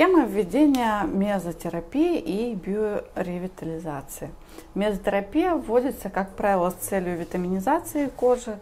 Схема введения мезотерапии и биоревитализации. Мезотерапия вводится, как правило, с целью витаминизации кожи,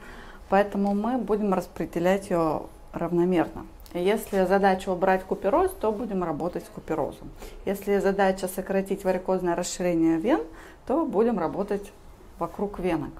поэтому мы будем распределять ее равномерно. Если задача убрать купероз, то будем работать с куперозом. Если задача сократить варикозное расширение вен, то будем работать вокруг венок.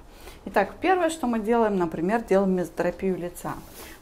Итак, первое, что мы делаем, например, делаем мезотерапию лица.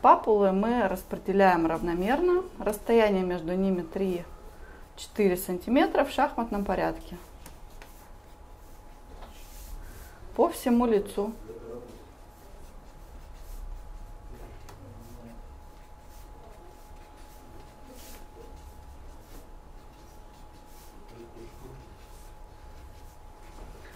Папулы мы распределяем равномерно. Расстояние между ними 3-4 сантиметра в шахматном порядке. По всему лицу.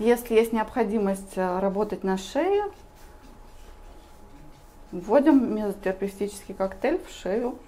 Если есть необходимость э, работать на шее, вводим мезотерапевтический коктейль в шею,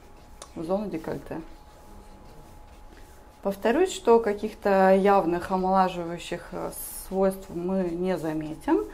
в зону декольте. Повторюсь, что каких-то явных омолаживающих э, свойств мы не заметим.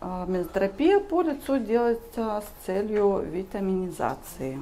Э, мезотерапия по лицу делается с целью витаминизации.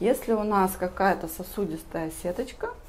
Если у нас какая-то сосудистая сеточка –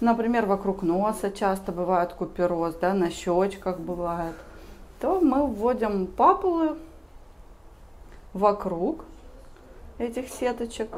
например, вокруг носа часто бывает купероз, да, на щечках бывает, то мы вводим папулы вокруг этих сеточек.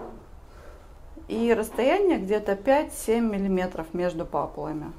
И расстояние где-то 5-7 миллиметров между папулами.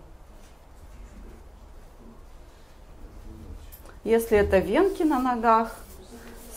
Если это венки на ногах,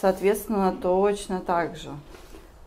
соответственно, точно так же.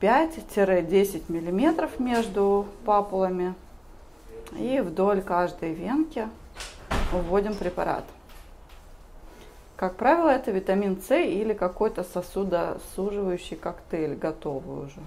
5-10 миллиметров между папулами – и вдоль каждой венки вводим препарат. Как правило, это витамин С или какой-то сосудосуживающий коктейль, готовый уже.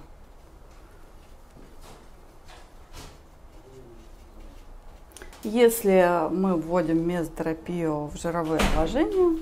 Если мы вводим мезотерапию в жировые отложения,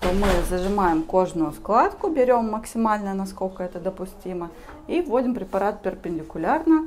то мы зажимаем кожную складку, берем максимально, насколько это допустимо, и вводим препарат перпендикулярно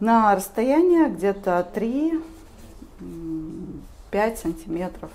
на расстояние где-то 3-5 сантиметров.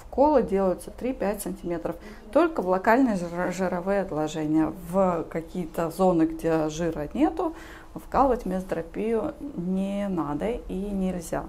Вколы делаются 3-5 сантиметров. Только в локальные жировые отложения. В какие-то зоны, где жира нету, вкалывать мезотерапию не надо и нельзя.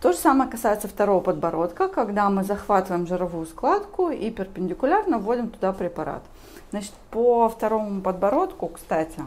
То же самое касается второго подбородка, когда мы захватываем жировую складку и перпендикулярно вводим туда препарат. Значит, по второму подбородку, кстати,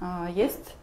а, есть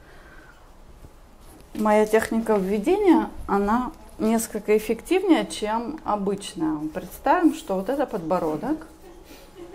моя техника введения, она несколько эффективнее, чем обычная. Представим, что вот это подбородок,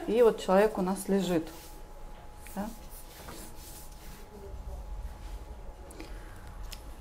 и вот человек у нас лежит. Да?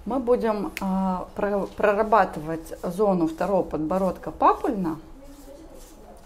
Мы будем э, прорабатывать зону второго подбородка папульно,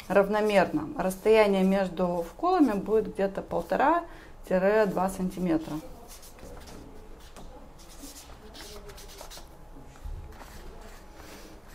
равномерно. Расстояние между вколами будет где-то полтора-два сантиметра.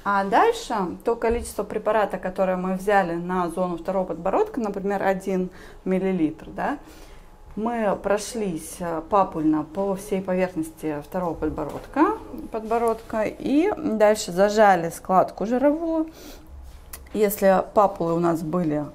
А дальше то количество препарата, которое мы взяли на зону второго подбородка, например, 1 мл, да, мы прошлись э, папульно по всей поверхности второго подбородка, подбородка и дальше зажали складку жировую. Если папулы у нас были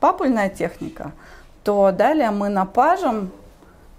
папульная техника, то далее мы напажем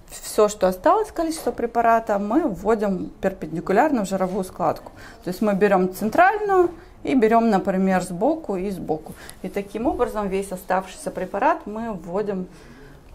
все, что осталось, количество препарата, мы вводим перпендикулярно в жировую складку. То есть мы берем центральную и берем, например, сбоку и сбоку. И таким образом весь оставшийся препарат мы вводим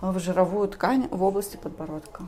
в жировую ткань в области подбородка.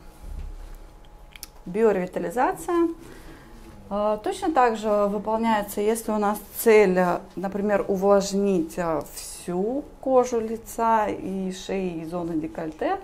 Биоревитализация. А, точно так же выполняется, если у нас цель, например, увлажнить всю кожу лица и шеи и зоны декольте,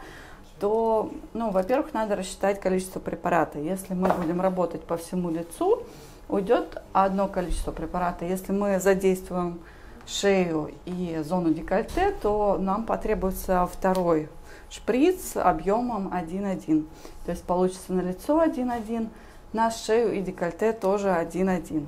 то, ну, во-первых, надо рассчитать количество препарата. Если мы будем работать по всему лицу, уйдет одно количество препарата. Если мы задействуем шею и зону декольте, то нам потребуется второй шприц объемом 1,1. То есть получится на лицо 1,1, на шею и декольте тоже 1,1.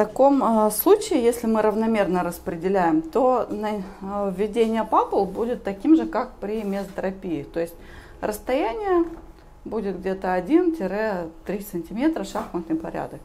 Таком э, случае, если мы равномерно распределяем, то э, введение папул будет таким же, как при мезотерапии. То есть расстояние будет где-то 1-3 см шахматный порядок.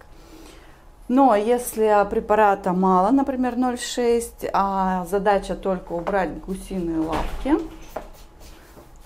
Но если препарата мало, например 0,6, а задача только убрать гусиные лапки,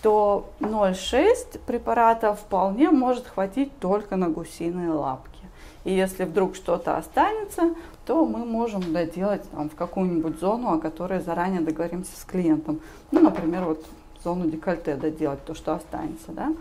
то 0,6 препарата вполне может хватить только на гусиные лапки. И если вдруг что-то останется, то мы можем доделать там, в какую-нибудь зону, о которой заранее договоримся с клиентом. Ну, например, вот зону декольте доделать, то, что останется. Да?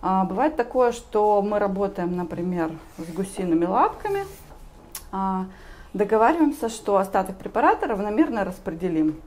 А, бывает такое, что мы работаем, например, с гусиными лапками, а, договариваемся, что остаток препарата равномерно распределим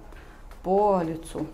по лицу.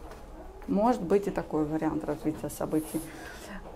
Может быть и такой вариант развития событий.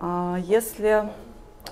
А, если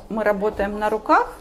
мы работаем на руках,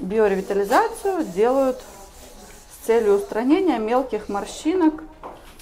биоревитализацию делают с целью устранения мелких морщинок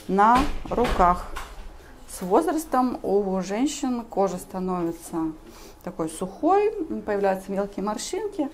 на руках. С возрастом у женщин кожа становится такой сухой, появляются мелкие морщинки.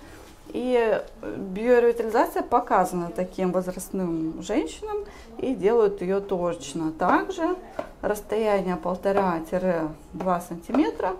И биоревитализация показана таким возрастным женщинам и делают ее точно так же. Расстояние 1,5-2 сантиметра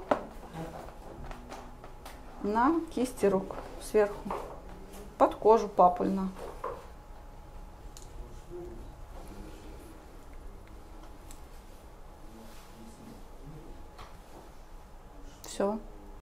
на кисти рук сверху, под кожу папульно. Все.